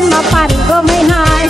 นมาปั่นก็ไม่หาย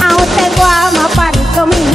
เอาแตงกวามาปั่นก็ไม่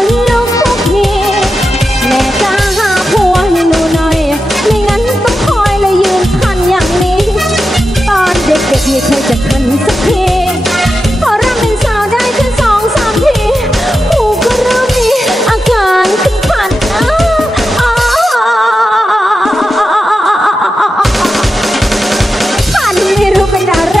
เป็นอะไร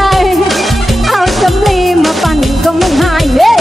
เอาจำลีมาปั่นก็ไม่หายเฮ้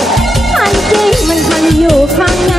มันจริงมันพันอยู่ข้างใน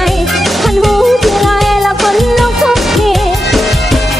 พันหูที่ไรละคนลงทุกที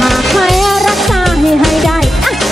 หากใครรักษาให้ให้ได้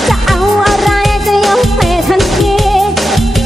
จะเอาอะไรจะยกไปทันที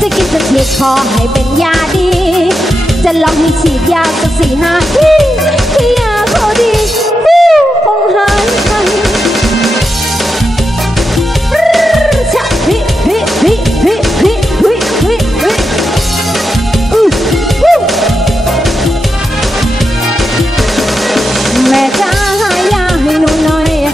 จะกินจะฉีดคอให้เป็นยาดี จะลองให้ฉีดยาสักสี่ห้าทีที่ยาโคดี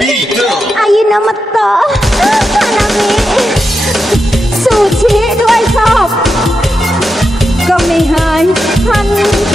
Beatle อายินามาโตะฮานามิซูชิด้วยชอบ ก็ไม่หายคัน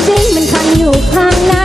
จริงมันคันอยู่ข้างใน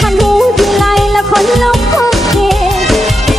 คันหูที่ไหลและคนลุกทุกที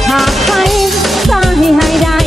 หากใครสร้างให้หายได้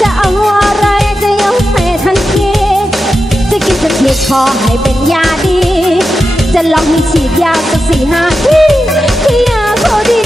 จะเอาอะไรจะยกให้ทันที จะกินจะฉีดคอให้เป็นยาดี จะลองให้ฉีดยาสักสี่ห้าที่ที่ยาเขาดี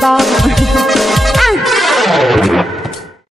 吧。